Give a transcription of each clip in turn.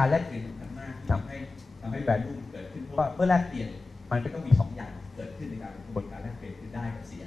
การแลกเปลี่ยนสำคัญมากที่ทำให้ทำให้ value เกิดขึ้นเพราะว่าเมื่อแลกเปลี่ยนมันก็ต้องมีสองอย่างเกิดขึ้นในการกระบวนการแลกเปลี่ยนคือได้กับเสีย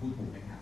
พูดถูกไหมครับ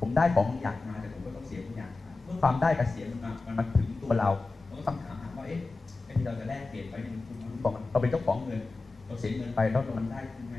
ผมได้ของบางอย่างมาแต่ผมก็ต้องเสียบางอย่างมาเมื่อความได้กับเสียมันมามันมาถึงตัวเราเราก็ต้องถามหาว่าเอ๊ะไอ้ที่เราจะแลกเปลี่ยนไปเนี่ยคุณบอกมันเราเป็นเจ้าของเงินเราเสียเงินไปแล้วมันได้ขึ้นไหม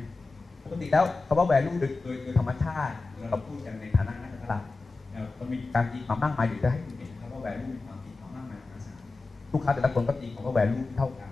ปกติแล้วคำว่า value โดยโดยโดยธรรมชาติเราพูดกันในฐานะนักตลาดเรามีการตีความมากมายเดี๋ยวจะให้คุณเห็นครับว่า value มีความ ลลูกค้าแต่ละคนก็ตีความว่า value เท่ากัน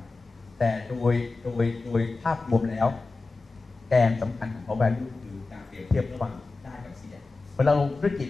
แต่โดยโดยโดยภาพรวมแล้วแกนสำคัญของ value คือการเปรียบเทียบระหว่างได้กับเสียเวลาเราธุรกิจ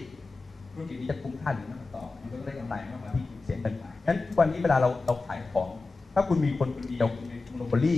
ธุรกิจนี้จะคุ้มค่าหรือไม่ต่อมันก็ต้องได้กำไรมากกว่าที่คุณเสียเงินไปงั้นทุกวันนี้เวลาเราเราขายของ ถ้าคุณมีคนคนเดียวคุณมีโมโนโพลี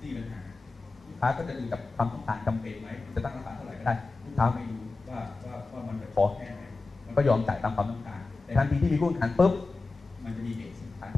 ที่มีปัญหาลูกค้าก็จะดูจากความต้องการจำเป็นไหมจะตั้งราคาเท่าไหร่ก็ได้ลูกค้าไม่รู้ว่าว่าว่ามันจะพอแค่ไหนมันก็ยอมจ่ายตามความต้องการแต่ทันทีที่มีผู้แข่งขันปุ๊บ มันจะมีเบรกสินค้า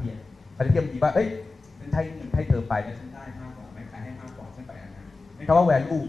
เทียบเขาจะเทียบดีว่าเอ้ยฉันให้เงินให้เธอไปแล้วฉันได้มากกว่าไม่ขายให้มากกว่าฉันไปอันนั้นคำว่า value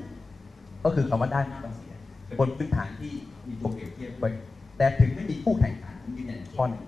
ก็คือคำว่าได้มากกว่าเสียบนพื้นฐานที่มีตัวเปรียบเทียบไว้แต่ถึงไม่มีคู่แข่งขันผมยืนยันข้อหนึ่ง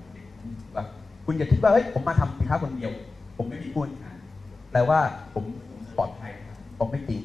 ว่าคุณอย่าคิดว่าเฮ้ยผมมาทำสินค้าคนเดียว ผมไม่มีคู่แข่งขันแปลว่าผมปลอดภัยผมไม่จริง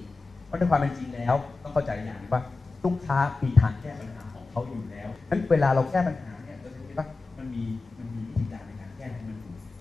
เพราะในความเป็นจริงแล้ว ต้องเข้าใจอย่างหนึ่งว่าลูกค้ามีทางแก้ปัญหาของเขาอยู่แล้วนั้นเวลาเราแก้ปัญหาเนี่ยเราจะคิดว่ามันมี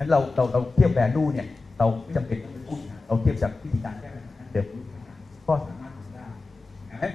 มันถูกนั้นเราเราเราเทียบแวลูเนี่ย เราจำเป็นต้องพูดเราเทียบจากวิธีการแก้ปัญหาเดิมกค้าก็สามารถทำได้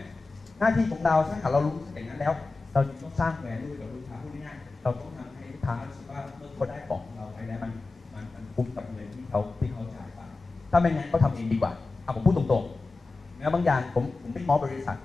หน้าที่ของเราถ้าหากเรารู้อย่างนั้นแล้ว เราต้องสร้างแวลูกับลูกค้าพูดง่ายเราต้องทำให้ลูกค้ารู้สึกว่าเมื่อเขาได้ของเราไปแล้วมันมันมันคุ้มกับเงินที่เขาที่เขาจ่ายไปถ้าไม่งั้นเขาทำเองดีกว่าเอาผมพูดตรงๆนะบางอย่างผมผมไม่ง้อบริษัท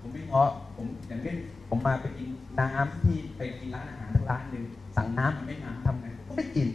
ผมไม่ง้อผมอย่างเช่นผมมาไปกินน้ำที่ไปกินร้านอาหารทั้งร้านหนึ่งสั่งน้ำมันไม่น้ำทำไงก็ไม่กิน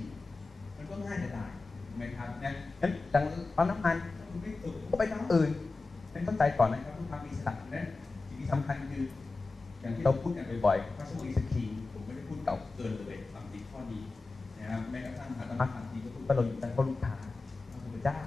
ก็ง่ายจะตายถูกไหมครับนะ งั้นดังปั๊มน้ำมันไม่ถูกก็ไปน้ำอื่นนั่นเข้าใจก่อนนะครับทุกครั้งมีสลักนั้นสิ่งที่สำคัญคืออย่างที่เราพูดกันบ่อยๆ customer is king ผมไม่ได้พูดเก่าเกินเลยความจริงข้อนี้นะครับแม้กระทั่งอาตมาบางทีก็พูดว่าเราอยู่กันเพราะลูกค้าพระพุทธเจ้า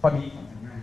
ข้อนี้สำคัญมาก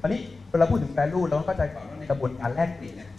ตอนนี้เวลาพูดถึง value เราต้องเข้าใจก่อนว่าในกระบวนการแลกเปลี่ยนเนี่ย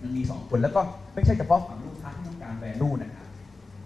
มันมีสองคนแล้วก็ไม่ใช่เฉพาะฝั่งลูกค้าที่ต้องการ value นะครับ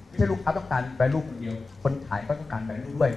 ไม่ใช่ลูกค้าต้องการ value คนเดียว คนขายก็ต้องการ value ด้วย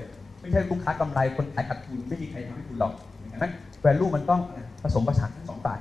ไม่ใช่ลูกค้ากำไรคนขายขาดทุนไม่มีใครทำให้คุณหรอกดังนั้น value มันต้องผสมผสานทั้งสองฝ่าย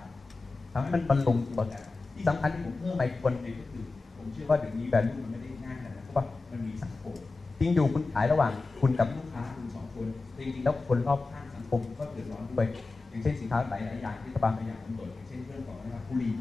ทำให้มันมันลงตัวกันที่สำคัญที่ผมเพิ่มไปคนหนึงก็คือ ผมเชื่อว่าเดี๋ยวนี้ value มันไม่ได้ง่ายขนาดนั้นเพราะว่ามันมีสังคมจริงอยู่คุณขายระหว่างคุณกับลูกค้าคุณสองคนจริงๆแล้วคนรอบข้างสังคมก็เดือดร้อนด้วยอย่างเช่นสินค้าหลายๆอย่างที่รัฐบาลพยายามกำหนดอย่างเช่นเรื่องของนะครับบุหรี่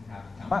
นะครับถามว่า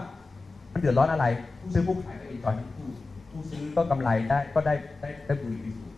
มันเดือดร้อนอะไร ผู้ซื้อผู้ขายก็เองจอยทั้งคู่ผู้ซื้อก็กำไรได้ก็ได้ได้ได้บุหรี่สูบนะ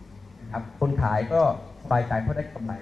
ครับคนขายก็สบายใจเพราะได้กำไร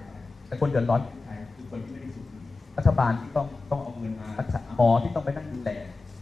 แต่คนเดือดร้อนคือครคือคนที่ไม่ได้สูบบุหรี่รัฐบาลที่ต้องต้องเอาเงินมาหมอที่ต้องไปนั่งดูแล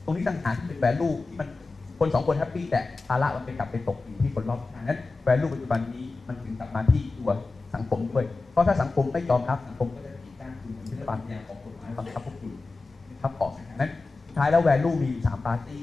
ตรงนี้ต่างหากที่เป็นแวลูที่มันคนสองคนแฮปปี้แต่ภาระมันไปกลับไปตกอยู่ที่คนรอบข้างนั้นแวลูปัจจุบันนี้มันถึงกลับมาที่ตัวสังคมด้วย เพราะถ้าสังคมไม่ยอมรับสังคมก็จะกีดกันคุณเหมืนรัฐบาลพยายามออกกฎหมายบังคับพวกคุณครับออกนั้นท้ายแล้วแวลูมีสามปาร์ตี้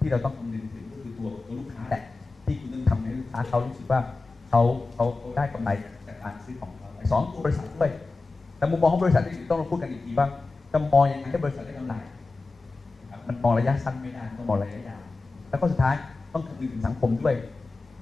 ที่เราต้องคำนึงถึงก็คือตัวตัวลูกค้าแหละที่คุณต้องทำให้ลูกค้าเขารู้สึกว่า เขาเขาได้กำไรจากการซื้อของเราสองบริษัทด้วยแต่มุมมองของบริษัทที่ต้องเราพูดกันอีกทีว่าจะมองยังไงให้บริษัทได้กำไรมันมองระยะสั้นไม่ได้ต้องมองระยะยาวแล้วก็สุดท้ายต้องคำนึงถึงสังคมด้วย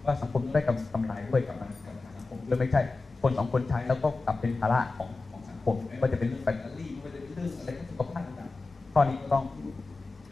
ว่าสังคมได้กำกำไรด้วยกับมันกับสังคมด้วยไม่ใช่ คนสองคนใช้แล้วก็กลับเป็นภาระของของสังคมไม่ว่าจะเป็นเรื่องแบตเตอรี่ไม่ว่าจะเป็นเรื่องอะไรสุขภาพต่างๆข้อนี้ก็ต้อง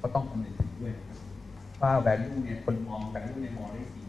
ก็ต้องคำนึงถึงด้วยนะครับว่า value เนี่ยคนมอง value เนี่ยมองได้สี่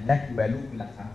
นอันแรกคือ value คือราคา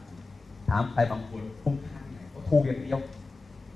ถามใครบางคนคุ้มค่าที่ไหนก็ถูกอย่างเดียว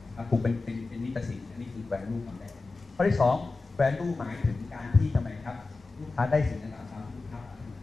นะครับถูกเป็นเป็นเป็นนิตสินอันนี้คือ value คำแรกข้อที่สอง value หมายถึงการที่ทำไมครับ ลูกค้าได้สิ่งต่างๆตามที่ลูกค้าปรารถนา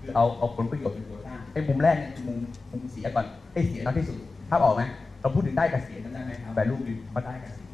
คือเอาเอาผลประโยชน์เป็นตัวตั้งไอ้มุมแรกเนี่ยคือมุมมุมเสียก่อนให้เสียน้อยที่สุดภาพออกไหมเราพูดถึงได้กับเสียนั้นได้ไหมครับ value คือว่าได้กับเสีย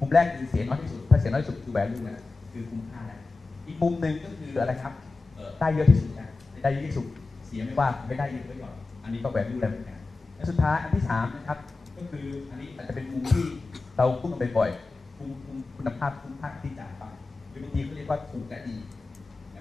มุมแรกคือเสียน้อยที่สุด ถ้าเสียน้อยที่สุดคือ value นะคือคุ้มค่าแล้วอีกมุมหนึ่งก็คืออะไรครับเอ่อได้เยอะที่สุดนะได้เยอะที่สุดเสียไม่ว่าไม่ได้เยอะไว้ก่อนอันนี้ก็ value แล้วเหมือนกันและสุดท้ายอันที่สามนะครับ ก็คืออันนี้อาจจะเป็นมุมที่เราพูดกันบ่อยๆคุ้มคุ้มคุณภาพคุ้มค่าที่จ่ายไปหรือบางทีเขาเรียกว่าถูกและดี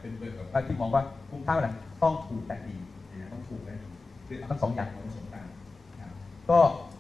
เป็นแบบว่าที่มองว่าคุ้มค่าอะไรต้องถูกแต่ดีนะต้องถูกและดีคือทั้งสองอย่างมาผสมกันนะครับก็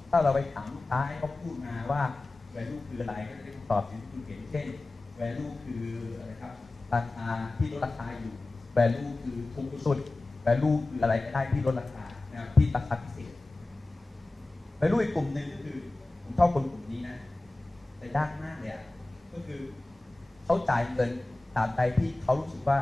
ถ้าเราไปถามลูกค้าให้เขาพูดมาว่า value คืออะไรก็จะได้คำตอบอย่างที่คุณเห็นเช่น value คืออะไรครับราคาที่ลดราคาอยู่ value คือถูกที่สุด value คืออะไรก็ได้ที่ลดราคานะครับที่ราคาพิเศษ value อีกกลุ่มหนึ่งก็คือผมชอบคนกลุ่มนี้นะแต่ยากมากเลยอะก็คือเขาจ่ายเงินตราบใดที่เขารู้สึกว่า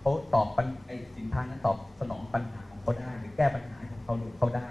เขาตอบปัญไอสินค้านั้นตอบสนองปัญหาของเขาได้ หรือแก้ปัญหาของเขาหรือเขาได้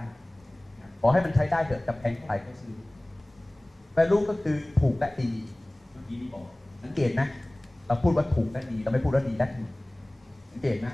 ขอให้มันใช้ได้เถอะจะแพงเท่าไหร่ก็ซื้อ value ก็คือถูกและดีเมื่อกี้นี่บอกสังเกตนะเราพูดว่าถูกและดีเราไม่พูดว่าดีและถูกสังเกตนะ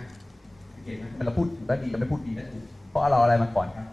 เกตนเราพูดถูกและดีเราไม่พูดดีและถูกเพราะเราอะไรมาก่อนครับ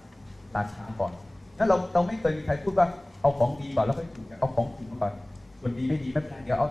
ราคาก่อนนั้นเราเราไม่เคยมีใครพูดว่าเอาของดีก่อนแล้วค่อยถูกเอาของถูกมาก่อนส่วนดีไม่ดีไม่เป็นไรเดี๋ยวเอา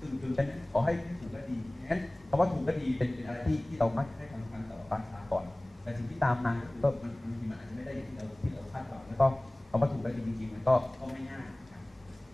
ตึงตึงกันขอให้ถูกและดีงั้นคำว่าถูกและดีเป็นเป็นอะไรที่ที่เรามักให้ความสำคัญต่อราคาก่อน แต่สิ่งที่ตามมาก็มันบางทีมันอาจจะไม่ได้อย่างที่เราที่เราคาดหวังแล้วก็คำว่าถูกและดีจริงๆมันก็ก็ไม่ง่ายนะครับ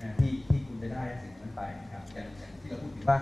นะที่ที่คุณจะได้สิ่งนั้นไปนะครับอย่างอย่างที่เราพูดถึงว่า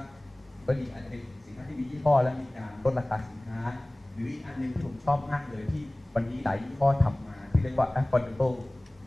ก็ดีอาจจะเป็นสินค้าที่มียี่ห้อและมีการลดราคาสินค้า หรืออีกอันหนึ่งที่ผมชอบมากเลยที่วันนี้หลายยี่ห้อทำมาที่เรียกว่า affordable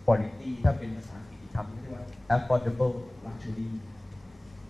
quality ถ้าเป็นภาษาอังกฤษคำนี้เรียกว่า affordable luxury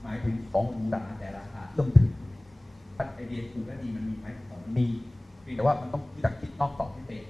หมายถึงของหรูหราแต่ราคาเอื้อมถึงไอเดียถูกและดีมันมีไหมตอบมีเพีแต่ว่ามันต้องรู้จักคิดนอกกรอบให้เป็น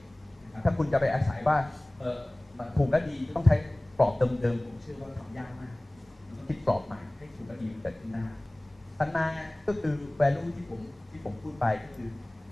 นะครับถ้าคุณจะไปอาศัยว่าเออมันถูกและดีต้องใช้กรอบเดิมๆผมเชื่อว่าทำยากมากต้องคิดกรอบใหม่ให้ถูกและดีมันเกิดขึ้นได้ถัดมาก็คือ value ที่ผมที่ผมพูดไปก็คือ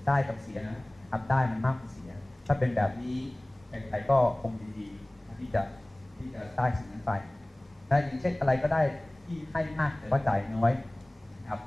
ได้กับเสียนะครับได้มันมากกว่าเสีย ถ้าเป็นแบบนี้ใครก็คงดีๆที่จะที่จะได้สิ่งนั้นไปนะอย่างเช่นอะไรก็ได้ที่ให้มากแต่ว่าจ่ายน้อยนะครับ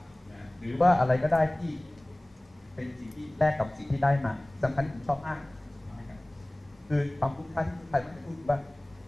หรือว่าอะไรก็ได้ที่เป็นสิ่งที่แลกกับสิ่งที่ได้มาสำคัญที่ผมชอบมากคือความคุ้มค่าที่ทุกท่านมักจะพูดว่า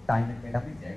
จ่ายเงินไปแล้วไม่เสีย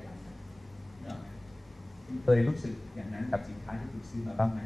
คุณเคยรู้สึกอย่างนั้นกับสินค้าที่คุณซื้อมาบ้างไหม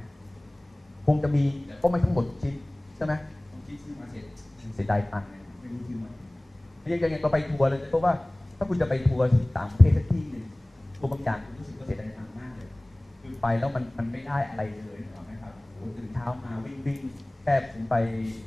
คงจะมีก็ไม่ทั้งหมดชิ้นใช่ไหม ชิ้นซื้อมาเสร็จเสียดายตังค์เลยไม่รู้ซื้อมาอย่างอย่างเราไปทัวร์เลยเพราะว่าถ้าคุณจะไปทัวร์ต่างประเทศสักที่หนึ่งตัวบางอย่างคุณรู้สึกว่าเสียดายตังค์มากเลยคือไปแล้วมันมันไม่ได้อะไรเลยนึกออกไหมครับตื่นเช้ามาวิ่งวิ่งแค่ผมไป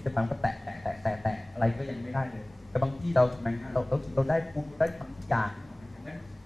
จะไปก็แตะแตะแตะแตะแตะอะไรก็ยังไม่ได้เลย แต่บางที่เราทำไมฮะเราเราเราได้ปุ๊บได้ทำทุกอย่าง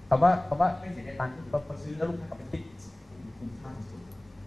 คำว่าคำว่าไม่เสียดายตังค์คือพอซื้อแล้วลูกค้ากลับไปคิดคุ้มค่าสุด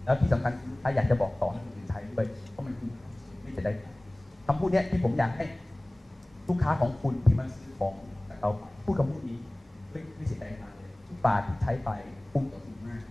แล้วที่สำคัญคือลูกค้าอยากจะบอกต่อำพูดเนี้ยที่ผมอยากให้ลูกค้าของคุณที่มาซื้อของจากเราพูดคำพูดนี้ไม่ไม่เสียดายตังเลยทุกบาทที่ใช้ไปคุ้มต่อคุณมาก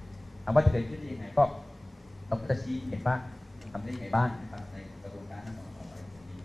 ถามว่าจะเกิดขึ้นได้ยังไงก็เราก็จะชี้เห็นว่าทำได้ยังไงบ้างนะครับในกระบวนการขั้นตอนต่อไปตรงนี้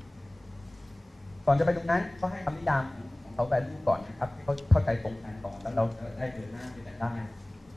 ก่อนจะไปตรงนั้นก็ให้คำนิยามของเขาแวลูก่อนนะครับให้เขาเข้าใจตรงกันก่อนแล้วเราจะได้เดินหน้าไปได้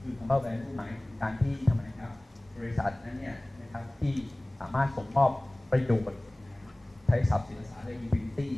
คือคำว่าแวลูหมายถึงการที่ทำไมครับ บริษัทนั้นเนี่ยนะครับที่สามารถส่งมอบประโยชน์ ช้ทรัพย์สินทรัพย์ได้ยูทิลิตี้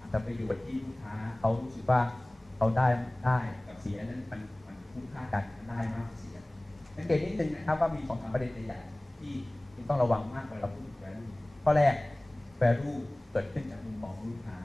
อาจจะประโยชน์ที่ลูกค้าเขารู้สึกว่าเขาได้ได้กับเสียนั้นมันมันคุ้มค่ากันได้มากกว่าเสียสังเกตนิดนึงนะครับว่ามีสองสามประเด็นใหญ่ที่ต้องระวังมากเวลาพูดถึง value ข้อแรก value เกิดขึ้นจากมุมมองลูกค้า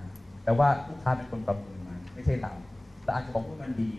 แต่ว่าลูกค้าเป็นคนประเมินมาไม่ใช่เราเราอาจจะบอกว่ามันดี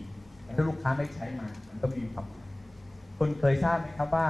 แต่ถ้าลูกค้าไม่ใช้มันมันก็มีความหมายคุณเคยทราบไหมครับว่า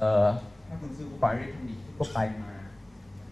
เออถ้าคุณซื้ออุปกรณ์อิเล็กทรอนิกส์ทั่วไปมา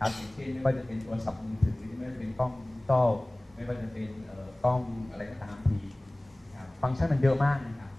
ครับอย่างเช่นไม่ว่าจะเป็นโทรศัพท์มือถือไม่ว่าจะเป็นกล้องดิจิตอลไม่ว่าจะเป็นเอ่อกล้องอะไรก็ตามทีครับฟังก์ชันมันเยอะมากนะครับ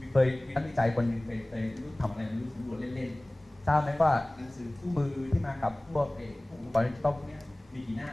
มีเคยมีนักวิจัยคนหนึ่งเคยเคยรู้ทำอะไรไม่รู้สำรวจเล่นๆทราบไหมว่าหนังสือคู่มือที่มากับพวกเออพวกอุปกรณ์ดิจิตอลพวกเนี้ยมีกี่หน้า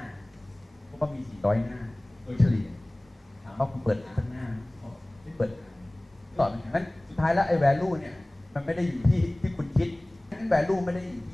พวกก็มี400หน้า โดยเฉลี่ยถามว่าคุณเปิดอ่านทั้งหน้าก็ไม่เปิดอ่านต่อไปงั้นสุดท้ายแล้วไอ้ value เนี่ยมันไม่ได้อยู่ที่ที่คุณคิดนั้น value ไม่ได้อยู่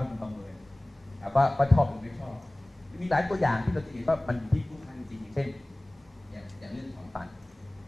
นะลูกค้าเป็นคนประเมินถามว่าว่าชอบหรือไม่ชอบมีหลายตัวอย่างที่เราจะเห็นว่ามันอยู่ที่ลูกค้าจริงๆอย่างเช่นอย่างอย่างเรื่องของฟัน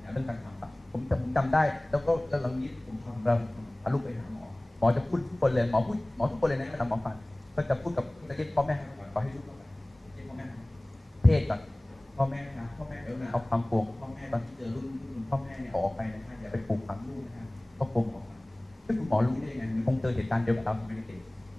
อย่างเรื่องการทำฟันผมจำผมจำได้ แล้วก็แล้วหลังนี้ผมทำเราพาลูกไปหาหมอหมอจะพูดทุกคนเลยหมอพูดหมอทุกคนเลยนะเวลาหมอฟันก็จะพูดกับจะเรียกพ่อแม่ก่อนขอให้ลูกก่อนเรียกพ่อแม่เทศก่อนพ่อแม่นะพ่อแม่เออนะเอาความกลัวของพ่อแม่ตอนที่เจอรุ่นรุ่นพ่อแม่เนี่ยออกไปนะครับอย่าไปปลูกฝังลูกนะครับก็กลัวหมอฟันซึ่งคุณหมอรู้ได้ยังไงมันคงเจอเหตุการณ์เดียวกับเราไม่ได้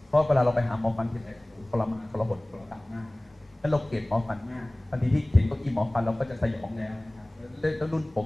เด็กเพราะเวลาเราไปหาหมอฟันที่ไหนโอ้โหทรมานทรหดทรมานมากนะครับแล้วเราเกลียดหมอฟันมากทันทีที่เห็นเก้าอี้หมอฟันเราก็จะสยองแล้วนะครับแล้วแล้วรุ่นผม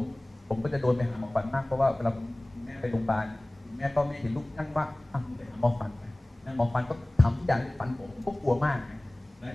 ผมก็จะโดนไปหาหมอฟันมากเพราะว่าเวลาคุณแม่ไปโรงพยาบาลคุณแม่ก็ไม่เห็นลูกนั่งว่าอะมึงไปหาหมอฟันไปนั่งหมอฟันก็ทำทุกอย่างในฟันผมผมก็กลัวมากนะ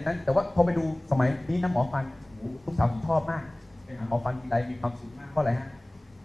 นั้นแต่ว่าพอไปดูสมัยนี้นะหมอฟันโอ้โหลูกสาวผมชอบมากไปหาหมอฟันทีไรมีความสุขมากเพราะอะไรฮะ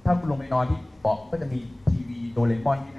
ถ้าคุณลงไปนอนที่เบาะก็จะมีทีวีโดเรมอนที่นั่ง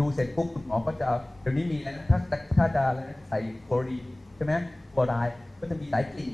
ดูเสร็จปุ๊บคุณหมอก็จะเดี๋ยวนี้มีอะไรนะถ้าถ้าจะอะไรนะใส่โคลีนใช่ไหมโคลอไดก็จะมีหลายกลิ่น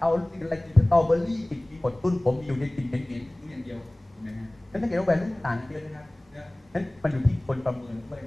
เอาอะไรกินสตรอเบอรี่กลิ่นมีหมดตุ้นผมอยู่ในกลิ่นเหม็นๆอย่างเดียวนไหมฮะแล้วถ้าเกิดว่าแวลูต่างกันเยอะนะครับนี่ยนั้นมันอยู่ที่คนประเมินด้วย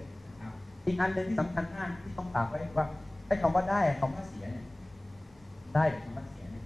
อีกอันหนึ่งที่สำคัญมากที่ต้องฝากไว้ว่าไอ้คำว่าได้คำว่าเสียเนี่ยได้คำว่าเสียเนี่ย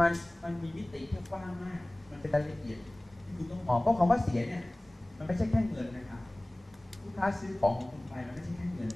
มันมันมีมิติที่กว้างมาก มันเป็นรายละเอียดที่คุณต้องมองเพราะคำว่าเสียเนี่ยมันไม่ใช่แค่เงินนะ ค้าซื้อของของคุณไปมันไม่ใช่แค่เงิน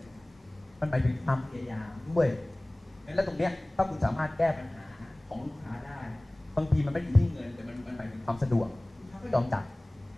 มันหมายถึงความพยายามด้วย แล้วตรงเนี้ยถ้าคุณสามารถแก้ปัญหาของลูกค้าได้ บางทีมันไม่อยู่ที่เงิน แต่มันมันหมายถึงความสะดวกถ้าก็ยอมจ่าย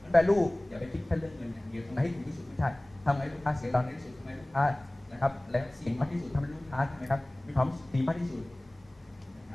มันแปลรูปอย่าไปคิดแค่เรื่องเงินอย่างเดียวทำไงให้ถูกที่สุดไม่ใช่ทำไงให้ลูกค้าเสียเราในที่สุดทำไมลูกค้านะครับและเสียงมากที่สุดทำให้ลูกค้าใช่ไหมครับมีความสีมากที่สุด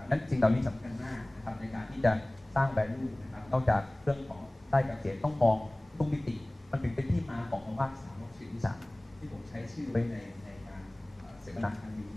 นั้นสิ่งเหล่านี้สำคัญมากนะครับในการที่จะสร้าง value นะครับนอกจากเรื่องของได้กับเสียต้องมองทุกมิติ มันถึงเป็นที่มาของคำว่าสา มสิบสามที่ผมใช้ชื่อไว้ในในการเอ่อเสวนาครั้งนี้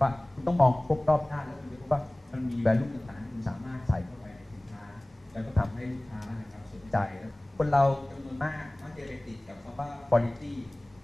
ว่าคุณต้องมองครบรอบด้านแล้วคุณจะพบว่ามันมี value ต่างๆที่คุณสามารถใส่เข้าไปในสินค้า แล้วก็ทำให้ลูกค้านะครับสนใจแล้วคนเราจำนวนมากมักจะไปติดกับคำว่า quality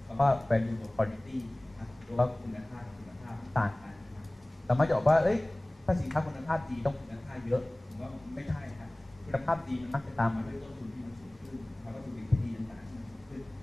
คำว่า value กับ quality นะครับหรือว่าคุณภาพกับคุณภาพต่างกันนะครับเรามักจะบอกว่าเอ้ยถ้าสินค้าคุณภาพดีต้องคุณภาพเยอะผมว่าไม่ใช่ครับคุณภาพดีมันมักจะตามมาด้วยต้น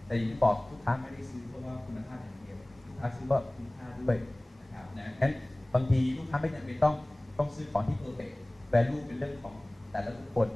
แต่อย่างที่บอกลูกค้าไม่ได้ซื้อเพราะว่าคุณภาพอย่างเดียวลูกค้าซื้อว่าคุณค่าด้วยนะครับนะงั้นบางทีลูกค้าไม่จำเป็นต้องต้องซื้อของที่ perfect value เป็นเรื่องของแต่ละบุคคล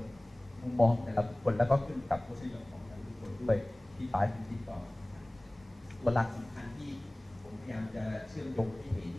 มุมมองแต่ละบุคคลแล้วก็ขึ้นกับรสนิยมของแต่ละบุคคลด้วยที่ฝ่ายเป็นที่ต่อตัวหลักสำคัญที่ผมพยายามจะเชื่อมโยงที่เห็น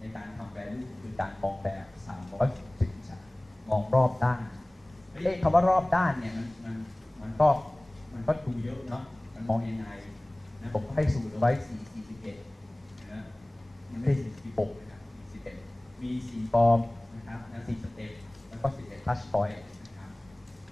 ในการทำ value คือการมองแบบ360องศามองรอบด้านไม่ใช่คำว่ารอบด้านเนี่ยมันมันมันก็มันก็ดูเยอะเนาะ มันมองยังไงนะผมก็ให้สูตรไว้4 41นะมันไม่ใช่46นะครับ41มี4ฟอร์มนะครับนะ4สเต็ปแล้วก็11 touch point นะครับ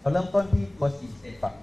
เราเริ่มต้นที่ตัว4สเต็ปก่อน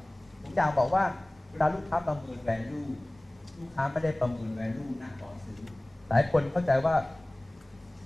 ผมอยากบอกว่าเวลาลูกค้าประเมิน value ลูกค้าไม่ได้ประเมิน value หน้าตอนซื้อหลายคนเข้าใจว่า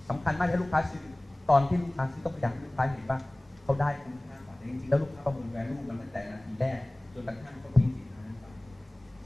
สำคัญมากที่ลูกค้าซื้อตอนที่ลูกค้าซื้อต้องพยายามให้ลูกค้าเห็นว่าเขาได้คุณค่ากว่าแต่จริงๆแล้วลูกค้าประเมิน value มันตั้งแต่นาทีแรกจนกระทั่งเขาทิ้ง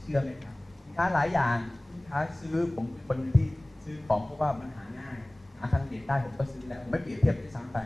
เชื่อไหมครับสินค้าหลายอย่างลูกค้าซื้อผมเป็นคนที่ซื้อของเพราะว่ามันหาง่ายหาทางเด็ดได้ผมก็ซื้อแล้วผมไม่เปรียบเทียบด้วยซ้ำไป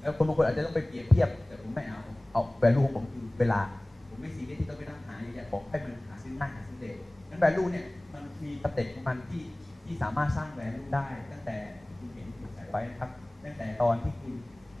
แล้วคนบางคนอาจจะต้องไปเปรียบเทียบแต่ผมไม่เอาเอาแวลูของผมคือเวลา ผมไม่ซีเรียสที่ต้องไปนั่งหาเยอะแยะผมให้มันหาซื้อง่ายหาซื้อเร็วนั้นแวลูเนี่ยมันมีสเต็ปของมันที่ที่สามารถสร้างแวลูได้ ตั้งแต่ที่คุณเห็นคุณใส่ไว้นะครับ ตั้งแต่ตอนที่คุณ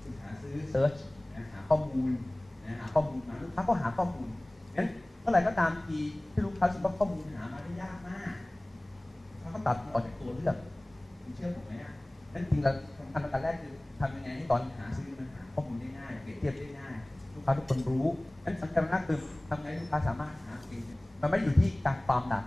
คุณหาซื้อเซิร์ชหาข้อมูลนะหาข้อมูลมาลูกค้าก็หาข้อมูลงั้น มื่อไหร่ก็ตามทีที่ลูกค้าสึกว่าข้อมูลหามาได้ยากมากเขาก็ตัดออกจากตัวเลือกคุณเชื่อผมไหมอะนั่นจริงแล้วสำคัญประการแรกคือทำยังไงให้ตอนหาซื้อมันหาข้อมูลได้ง่ายเปรียบเทียบได้ง่ายลูกค้าทุกคนรู้นั้นสำคัญมากคือทำไงลูกค้าสามารถหาเองมันไม่อยู่ที่การฟาร์มดัก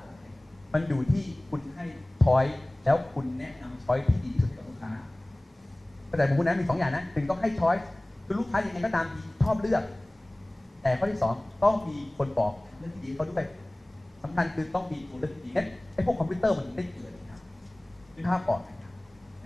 มันอยู่ที่คุณให้ช้อยแล้วคุณแนะนำช้อยที่ดีที่สุดกับลูกค้าเข้าใจผมพูดนะมีสองอย่างนะถึงต้องให้ช้อยคือลูกค้ายังไงก็ตามทีชอบเลือก แต่ข้อที่สองต้องมีคนบอก รื่องที่ดีให้เขาด้วยสำคัญคือต้องมีตัวเลือกที่ดีงั้นไอ้พวกคอมพิวเตอร์มันได้เกิดนะครับนึกภาพก่อนนะครับ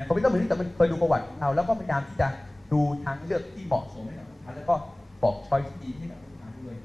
คอมพิวเตอร์เหมือนที่แต่มันเคยดูประวัติของเราแล้วก็พยายามที่จะดูทางเลือกที่เหมาะสมให้กับลูกค้าแล้วก็บอกช้อยที่ดีให้กับลูกค้าด้วย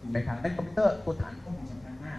ถูกไหมครับนั่นคอมพิวเตอร์ตัวฐานข้อมูลสำคัญมาก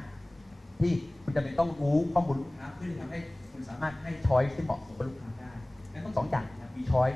ที่คุณจะเป็นต้องรู้ข้อมูลลูกค้าเพื่อที่ทำให้คุณสามารถให้ช้อยที่เหมาะสมกับลูกค้าได้นั่นต้องสองอย่างนะมีช้อย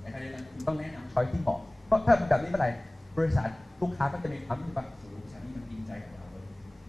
แต่ขณะเดียวกันคุณต้องแนะนำช้อยที่เหมาะเพราะถ้าแบบนี้เมื่อไหร่บริษัทลูกค้าก็จะมีความรู้สึกว่า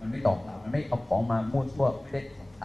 มันไม่หลอกเรามันไม่เอาของมามั่วซั่วไม่ได้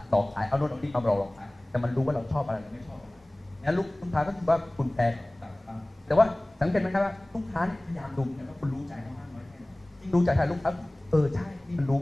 หลอกขายเอาโน่นเอานี่มาหลอกขายแต่มันรู้ว่าเราชอบอะไรเราไม่ชอบอะไรงั้นลูกลูกค้าก็คิดว่าคุณแพงต่างๆแต่ว่าสังเกตไหมครับว่าลูกค้าเนี่ยพยายามดูนะว่าคุณรู้ใจเขามากน้อยแค่ไหนยิ่งรู้ใจใครลูกค้าเออใช่นี่มันรู้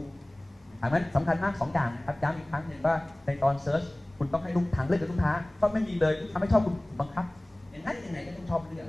อันนั้นสำคัญมากสองอย่างนะครับย้ำอีกครั้งหนึ่งว่าในตอนเซิร์ชคุณต้องให้ลูกทางเลือกกับลูกค้าเพราะไม่มีเลยลูกค้าไม่ชอบคุณบังคับอย่างนั้นยังไงก็ต้องชอบเลือก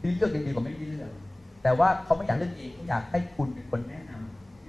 ที่เลือกยังดีกว่าไม่ได้เลือกแต่ว่าเขาไม่อยากเลือกเองเขาอยากให้คุณเป็นคนแนะนำที่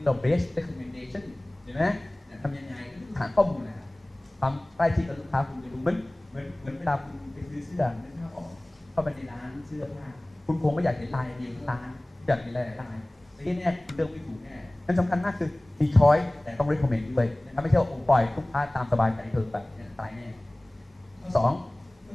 เรา best recommendation เห็นไหมทำยังไงก็ต้องถามข้อมูลนะครับความใกล้ชิดกับลูกค้าคุณจะรู้เหมือนเหมือนเหมือนเวลาคุณไปซื้อเสื้อนึกภาพออกเข้าไปในร้านเสื้อผ้าคุณคงไม่อยากเห็นลายเดียวร้านอยากเห็นหลายๆลายที่แน่คุณเลือกไม่ถูกแน่นั่นสำคัญมากคือมีช้อยแต่ต้อง recommend ด้วยนะครับไม่ใช่ว่าโอ้ปล่อยลูกค้าตามสบายใจเธอไปเนี่ยตายแน่สอง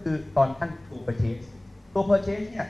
คือตอนขั้นตัว purchase ตัว purchase เนี่ย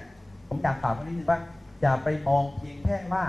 ผมอยากฝากไว้นิดนึงว่าอย่าไปมองเพียงแค่ว่า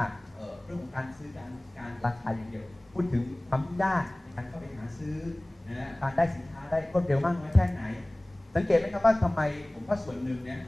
เรื่องของการซื้อการ การราคาอย่างเดียว พูดถึงความยากในการเข้าไปหาซื้อนะฮะการได้สินค้าได้รวดเร็วมากน้อยแค่ไหน สังเกตไหมครับว่าทำไมผมว่าส่วนหนึ่งเนี่ย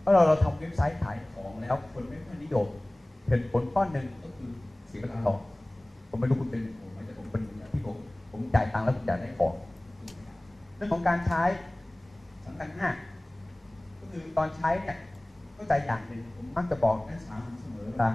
เพราะเราเราทำเว็บไซต์ขายของแล้วคนไม่ค่อยนิยมเหตุผลข้อหนึ่งก็คือเสียเวลาหรอกผมไม่รู้คุณเป็นผมแต่ผมเป็นที่ผมผมจ่ายตังค์แล้วผมอยากได้ของเรื่องของการใช้สำคัญมากก็คือตอนใช้เนี่ยเข้าใจอย่างหนึ่งผมมักจะบอกนักศึกษาผมเสมอเวลา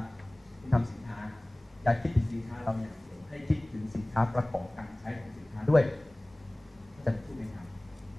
คุณทำสิน ค้าอย่าคิดถึงสินค้าเราเดียให้คิดถึงสินค้าประกอบการใช้ของสินค้าด้วยจะพูดไหมครับ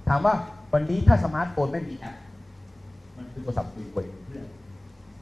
ถามว่าวันนี้ถ้าสมาร์ทโฟนไม่มีแอปมันคือโทรศัพท์คุยคุยเพื่อน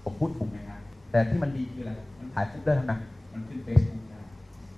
ผมพูดถูกไหมครับแต่ที่มันดีคืออะไรมันขายปุ๊บได้ทำไมมันขึ้นเฟซบุ๊กได้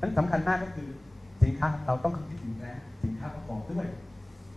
นั้นสำคัญมากก็คือสินค้าเราต้องคิดถึงแล้วสินค้าประกอบด้วย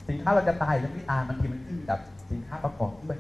สินค้าเราจะตายหรือไม่ตายบางทีมันขึ้นอยู่กับสินค้าประกอบด้วย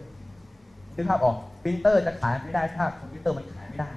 นึกภาพออกปรินเตอร์จะขายไม่ได้ถ้าคอมพิวเตอร์มันขายไม่ได้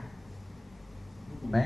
ถูกไหม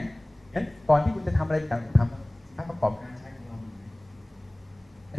งั้นก่อนที่คุณจะทำอะไรต่างๆทำสินค้าประกอบการใช้ของเรา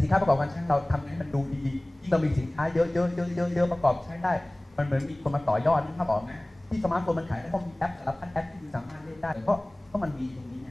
สินค้าประกอบการใช้เราทำให้มันดูดียิ่งเรามีสินค้าเยอะๆเยอะๆเยอะๆประกอบใช้ได้ มันเหมือนมีคนมาต่อยอดนี่ภาพออกไหมที่สมาร์ทโฟนมันขายได้เพราะมีแอปสารพัดแอปที่คุณสามารถเล่นได้เพราะเพราะมันมีตรงนี้ไง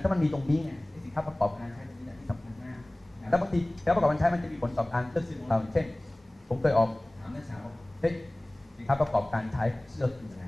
ถ้ามันมีตรงนี้ไงสินค้าประกอบการใช้ตรงนี้ที่สำคัญมากแล้วบางทีแล้วประกอบการใช้มันจะมีผลต่อการเลือกซื้อของเราเช่น ผมเคยออกถามนักศึกษาว่าเฮ้ยสินค้าประกอบการใช้เสื้อคืออ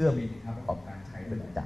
สื้อมีสินค้าประกอบการใช้ด้วยเหรอจ๊ะ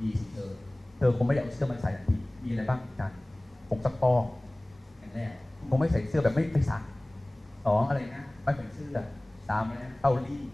มีสิเธอเธอคงไม่ได้เอาเสื้อมาใส่ทันทีมีอะไรบ้างอาจารย์ผงซักฟอกอย่างแรกคุณคงไม่ใส่เสื้อแบบไม่ไม่ซักสองอะไรนะไม่ใส่เสื้อสามอะไรนะเตารีด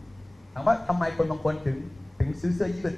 ถามว่าทำไมคนบางคนถึงถึงซื้อเสื้อยืด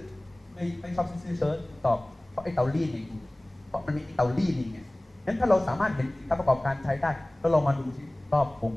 ไม่ไม่ชอบซื้อเสื้อเชิ้ตตอบเพราะไอ้เตารีดเนี่ยคุณเพราะมันมีไอ้เตารีดนี่ไงงั้นถ้าเราสามารถเห็นสินค้าประกอบการใช้ได้ก็ลองมาดูที่รอบวง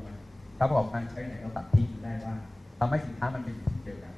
สินค้าประกอบการใช้ไหนเราตัดทิ้งอยู่ได้ว่าทำให้สินค้ามันเป็นสิ่งเดียวกัน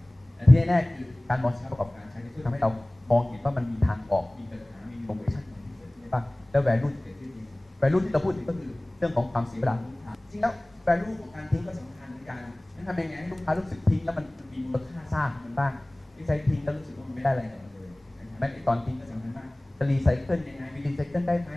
แต่ที่แน่ๆคือการมองสินค้าประกอบการใช้เนี่ยช่วยทำให้เรามองเห็นว่ามันมีทางออกมีปัญหามีโปรโมชั่นอะไรที่เกิดขึ้นได้บ้างแล้วแวลูที่เกิดขึ้นเอง value ที่เราพูดถึงก็คือเรื่องของความเสียเวลาของลูกค้าจริงแล้ว value ของการทิ้งก็สำคัญเหมือนกันนั้นทำยังไงให้ลูกค้ารู้สึกทิ้งแล้วมันมีมูลค่าสร้างของมันบ้างไม่ใช่ทิ้งแล้วรู้สึกว่ามันไม่ได้อะไรกับมันเลยนะครับแม้แต่ตอนทิ้งก็สำคัญมากจะรีไซเคิลยังไงมีรีไซเคิลได้ไหม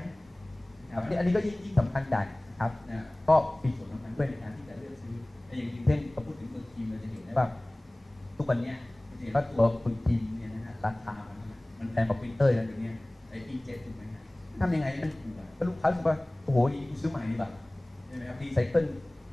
นะครับอันนี้อันนี้ก็ยิ่งยิ่งสำคัญใหญ่นะครับนะก็มีส่วนสำคัญด้วยในการที่จะเลือกซื้อแต่อย่างเช่นเราพูดถึงมือทีมเราจะเห็นได้ว่า ทุกวันนี้เห็นว่าตัวมือทีมเนี่ยนะฮะราคามันแพงกว่าปรินเตอร์แล้วเดี๋ยวนี้ไอ้ปีเจ็ดถูกไหมฮะทำยังไงมันถูกอะก็ลูกค้ารู้สึกว่าโอ้โหนี่กูซื้อใหม่ดีกว่าใช่ไหมครับรีไซเคิล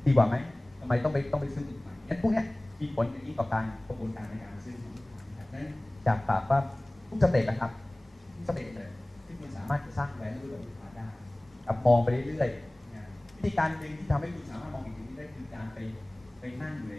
ดีกว่าไหมทำไมต้องไปต้องไปซื้ออีกใหม่งั้นพวกเนี้ยมีผลอย่างนี้ต่อการกระบวนการในการซื้อของนั้นอยากฝากว่าทุกสเต็ปนะครับทุกสเต็ปเลยที่คุณสามารถจะสร้างแบรนด์ด้วยกับลูกค้าได้ครับมองไปเรื่อยๆวิธีการหนึ่งที่ทำให้คุณสามารถมองเห็นอย่างนี้ได้คือการไปไปนั่งอยู่ใน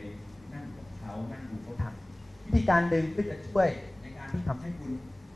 นั่งกับเขานั่งดูเขาทำวิธีการหนึ่งก็จะช่วยในการที่ทำให้คุณ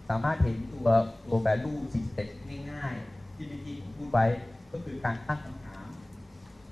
สามารถเห็นตัวตัว value สี่สเต็ปง่ายๆ ที่เมื่อกี้ผมพูดไว้ก็คือการตั้งคำถาม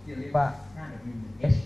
ที่เรียกว่า 5W1H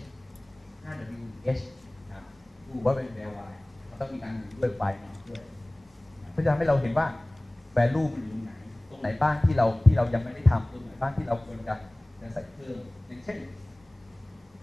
5W1H ครับดูว่าเป็น value แล้วต้องมีการดูด้วย Y มาด้วยเพื่อจะทำให้เราเห็นว่า value มันอยู่ตรงไหนตรงไหนบ้างที่เราที่เรายังไม่ได้ทำตรงไหนบ้างที่เราควรจะจะใส่เพิ่มอย่างเช่น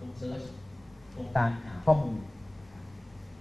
ตรง search ตรงการหาข้อมูล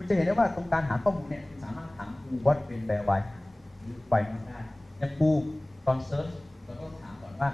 คุณจะเห็นได้ว่าตรงการหาข้อมูลเนี่ยคุณสามารถถามกูวัดเป็นแบร์ไวหรือไวมากได้อย่างกูตอนเซิร์ชเราก็ถามก่อนว่า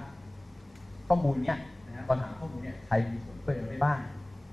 ข้อมูลเนี่ยนะฮะตอนหาข้อมูลเนี่ยใครมีส่วนช่วยเราได้บ้าง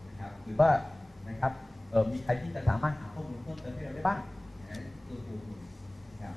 นะครับหรือว่านะครับเออมีใครที่จะสามารถหาข้อมูลเพิ่มเติมให้เราได้บ้างตัวตัวคุณนะครับ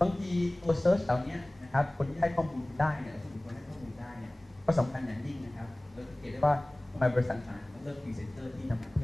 บางทีตัวเซิร์ชเหล่านี้นะครับคนที่ให้ข้อมูลได้เนี่ยสมมติคนให้ข้อมูลได้เนี่ยก็สำคัญอย่างยิ่งนะครับเราสังเกตได้ว่าทำไมบริษัทต่างๆต้องเลือกพรีเซนเตอร์ที่ทำ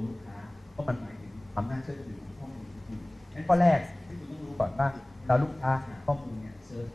ตัวลูกค้าเพราะมันหมายถึงความน่าเชื่อถือของข้อมูลของคุณงั้นข้อแรกที่คุณต้องรู้ก่อนว่าเราลูกค้าหาข้อมูลเนี่ยเซิร์ช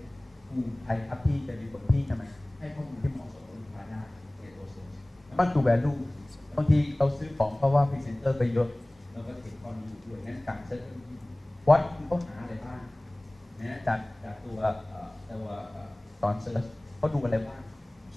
กูใครครับที่จะมีผลที่ทำไมให้ข้อมูลที่เหมาะสมกับลูกค้าได้ในตัวเซิร์ชแล้วมันดู value บางทีเราซื้อของเพราะว่าพรีเซนเตอร์ไปเยอะเราก็เห็นข้อนี้อยู่ด้วยงั้นการเซิร์ชวัดคุณต้องหาอะไรบ้างนะจากจากตัวตัวตอนเซิร์ชเขาดูอะไรบ้าง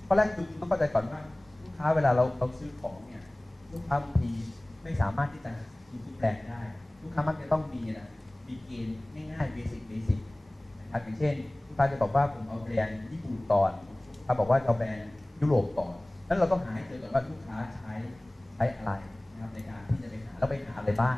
ข้อแรกคือคุณต้องเข้าใจก่อนว่าลูกค้าเวลาเราเราซื้อของเนี่ยลูกค้าบางที ไม่สามารถที่จะดูทุกแบรนด์ได้ ลูกค้ามักจะต้องมีนะมีเกณฑ์ง่ายๆเบสิกเบสิกนะครับอย่างเช่นลูกค้าจะบอกว่าผมเอาแบรนด์ญี่ปุ่นก่อนลูกค้าบอกว่าเอาแบรนด์ยุโรปก่อนนั้นเราต้องหาให้เจอก่อนว่าลูกค้าใช้ใช้อะไรนะครับในการที่จะไปหาแล้วไปหาอะไรบ้าง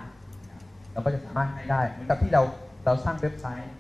เราก็จะสามารถให้ได้เหมือนกับที่เราเราสร้างเว็บไซต์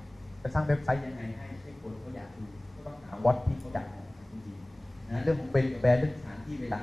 จะสร้างเว็บไซต์ยังไงให้ให้คนเขาอยากดูก็ต้องหาวัดที่เขาอยากดูจริงๆนะเรื่องของเป็นแบรนด์เรื่องสถานที่เวลา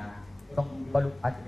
ต้องรู้ว่าลูกค้าจะไป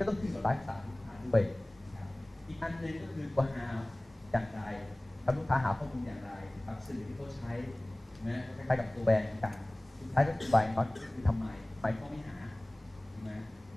ก็ต้องขึ้นกับไลฟ์สไตล์ลูกค้าด้วยอีกอันหนึ่งก็คือตัว how อย่างไรครับลูกค้าหาข้อมูลอย่างไรครับสื่อที่เขาใช้นะคล้ายกับตัวแบรนด์เหมือนกันสุดท้ายก็คือ why not คือทำไมทำไมเขาไม่หาใช่ไหม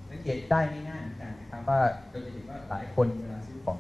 สังเกตได้ง่ายๆเหมือนกันนะครับว่าเราจะเห็นว่าหลายคนเวลาซื้อของ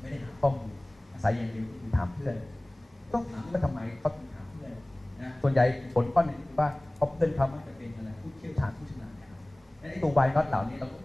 ไม่ได้หาข้อมูลอาศัยอย่างเดียวคือถามเพื่อนต้องถามว่าทำไมเขาถึงถามเพื่อนนะส่วนใหญ่ผลข้อหนึ่งคือว่าเพราะเพื่อนเขามักจะเป็นอะไรผู้เชี่ยวชาญผู้ชำนาญการและไอ้ตัว why not เหล่านี้เราต้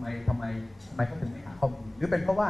ไมทำไมทำไมทำไมเขาถึงไม่หาข้อมูลหรือเป็นเพราะว่า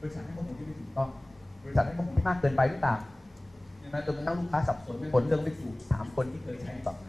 บริษัทให้ข้อมูลที่ไม่ถูกต้องบริษัทให้ข้อมูลที่มากเกินไปหรือเปล่าดังนั้นจนกระทั่งลูกค้าสับสนไม่ผลเรื่องไม่ถูกถามคนที่เคยใช้ต่อไหน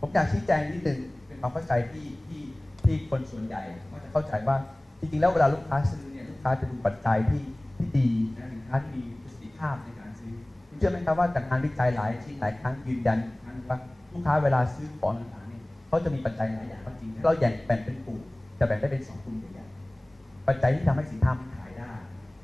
ผมอยากชี้แจงนิดนึงเป็นความเข้าใจที่ที่ที่คนส่วนใหญ่ก็จะเข้าใจว่าจริงๆแล้วเวลาลูกค้าซื้อเนี่ยลูกค้าจะดูปัจจัยที่ที่ดีนะสินค้าที่มีประสิทธิภาพในการซื้อคุณเชื่อไหมครับว่าจากงานวิจัยหลายชิ้นหลายครั้งยืนยันอีกครั้งว่าลูกค้าเวลาซื้อของต่างๆเนี่ยเขาจะมีปัจจัยหลายอย่างจริงๆเราแบ่งแบ่งเป็นกลุ่ม จะแบ่งได้เป็นสองกลุ่มใหญ่ๆปัจจัยที่ทำให้สินค้ามันขายได้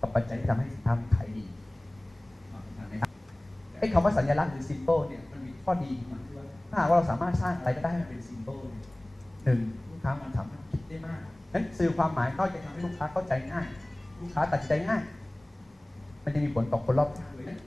กับปัจจัยที่ทำให้สินค้ามันขายดีไอ้คำว่าสัญลักษณ์หรือ symbol เนี่ยมันมีข้อดีองมันที่ว่าถ้าหากว่าเราสามารถสร้างอะไรก็ได้ให้มันเป็น symbol หนึ่งลูกค้ามันสามารถคิดได้มากนั้นสื่อความหมายก็จะทำให้ลูกค้าเข้าใจง่ายลูกค้าตัดสินใจง่ายมันจะมีผลต่อคนรอบข้างด้วยนะ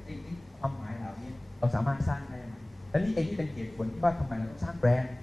ความหมายเหล่านี้เราสามารถสร้างได้และนี่เองที่เป็นเหตุผลที่ว่าทำไมเราต้องสร้างแบรนด์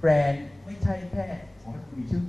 แบรนด์ไม่ใช่แค่ขอให้คุณมีชื่อ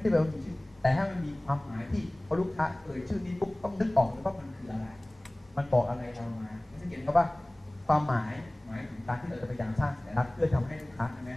ไม่ได้แปลว่าชื่อแต่ถ้ามันมีความหมายที่พอลูกค้าเอ่ยชื่อนี้ปุ๊บต้องนึกออกเลยว่ามันคืออะไร มันบอกอะไรเรามาไม่ใช่เห็นครับว่าความหมายหมายถึงการที่เราจะพยายามสร้างสัญลักษณ์เพื่อทำให้ลูกค้าใช่ไหม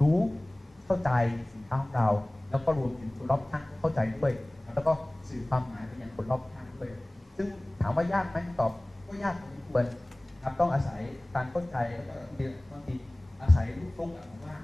รู้เข้าใจสินค้าของเรา แล้วก็รวมถึงคนรอบข้างเข้าใจด้วย แล้วก็สื่อความหมายไปยังคนรอบข้างด้วย ซึ่งถามว่ายากไหมตอบก็ยากพอสมควรครับต้องอาศัยการเข้าใจแล้วก็บางทีอาศัยลูกฟลุกอะผมว่า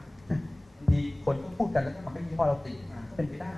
ทีคนก็พูดกันแล้วก็ทำให้ยี่ห้อเราติดมาก็เป็นไปได้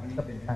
อันนี้ก็เป็นไปได้